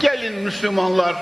Gelin Müslümanlar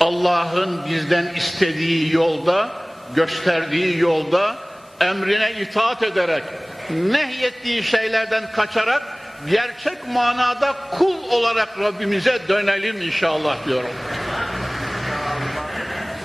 Allah'ın bizden istediği yolda, gösterdiği yolda emrine itaat ederek, nehyettiği şeylerden kaçarak gerçek manada kul olarak Rabbimize dönelim inşallah diyorum.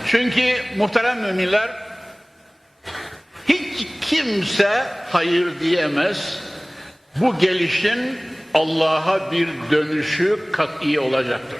Çünkü muhterem müminler hiç kimse hayır diyemez. Bu gelişin Allah'a bir dönüşü kat'i olacaktır.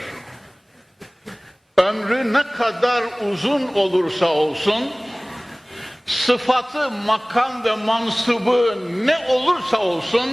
Ömrü ne kadar uzun olursa olsun, sıfatı, makam ve mansıbı ne olursa olsun,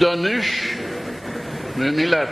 dönüş, müminler,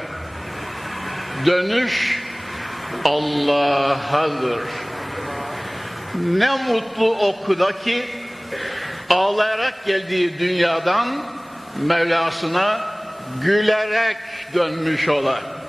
dönüş Allah'adır. Ne mutlu o kula ki ağlayarak geldiği dünyadan Mevlasına gülerek dönmüş ola.